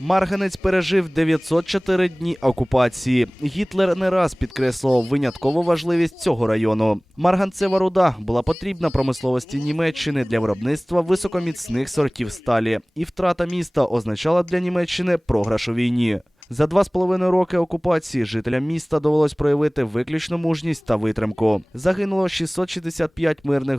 Марганець пережив 904 дні окупації. Гітлер не раз підкреслював виняткову важливість цього району. Марганцева руда була потрібна промисловості Німеччини для виробництва високоміцних сортів сталі, і втрата міста означала для Німеччини програш у війні. За два з половиною роки окупації жителям міста довелось проявити виключну мужність та витримку. Загинуло 665 мирних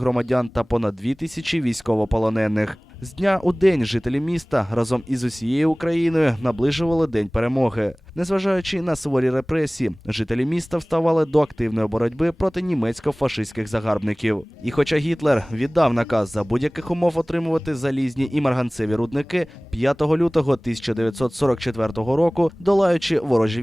громадян та понад 2 тисячі військовополонених. З дня у день жителі міста разом із усією Україною наближували день перемоги. Незважаючи на суворі репресії, жителі міста вставали до активної боротьби проти німецько-фашистських загарбників. І хоча Гітлер віддав наказ за будь-яких умов отримувати залізні і марганцеві рудники, 5 лютого 1944 року, долаючи ворожі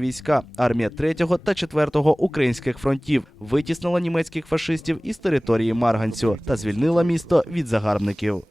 війська, армія 3 та 4 українських фронтів витіснила німецьких фашистів із території Марганцю та звільнила місто від загарбників.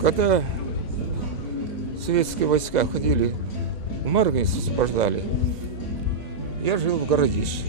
Когда советские войска ходили в Марганец, освобождали, я жил в городище.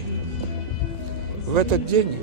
В этот день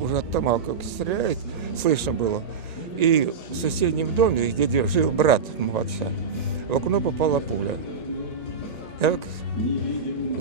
уже от Тамалка стреляет, слышно было. И в соседнем доме, где жил брат отца, в окно попала пуля. Так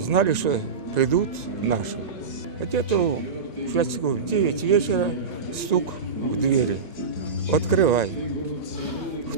знали, что придут наши. Где-то часиков 9 вечера стук в двери. Открывай.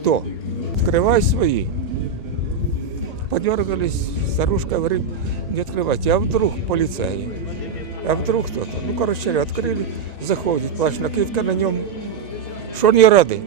Кто? Открывай свои. Подергались, старушка говорит, не открывайте. А вдруг полицаи? А вдруг кто-то? Ну, короче, открыли, заходит, плащ накидка на нем. Что не рады?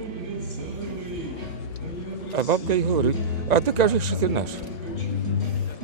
А бабка ей говорит, а докажи, что ты наш.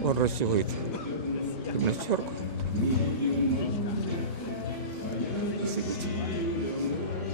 Он расстегивает гимнастерку.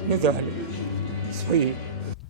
Медали свои.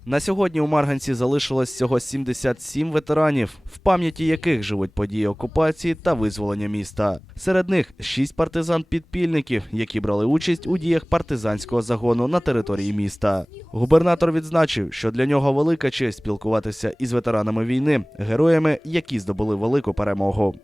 На сьогодні у Марганці залишилось всього 77 ветеранів, в пам'яті яких живуть події окупації та визволення міста. Серед них шість партизан-підпільників, які брали участь у діях партизанського загону на території міста. Губернатор відзначив, що для нього велика честь спілкуватися із ветеранами війни, героями, які здобули велику перемогу.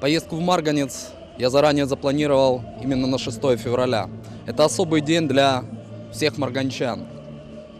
Поездку в Марганец я заранее запланировал именно на 6 февраля. Это особый день для всех марганчан.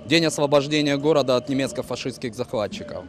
День освобождения города от немецко-фашистских захватчиков.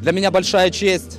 Для меня большая честь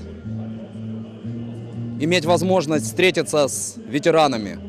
иметь возможность встретиться с ветеранами,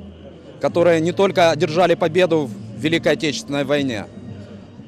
которые не только одержали победу в Великой Отечественной войне,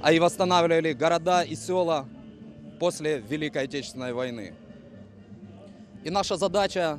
а и восстанавливали города и села после Великой Отечественной войны. И наша задача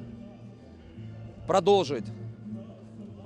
продолжить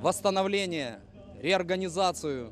восстановление, реорганизацию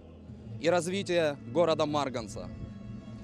и развитие города Марганца.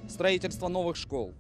Строительство новых школ,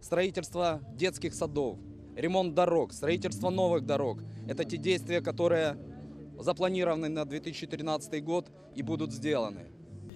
строительство детских садов, ремонт дорог, строительство новых дорог. Это те действия, которые запланированы на 2013 год и будут сделаны.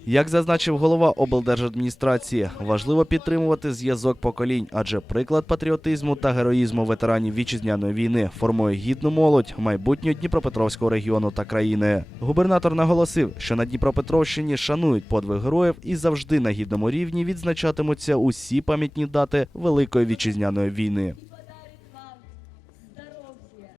Як зазначив голова облдержадміністрації, важливо підтримувати зв'язок поколінь, адже приклад патріотизму та героїзму ветеранів вітчизняної війни формує гідну молодь майбутнього Дніпропетровського регіону та країни. Губернатор наголосив, що на Дніпропетровщині шанують подвиг героїв і завжди на гідному рівні відзначатимуться усі пам'ятні дати Великої вітчизняної війни.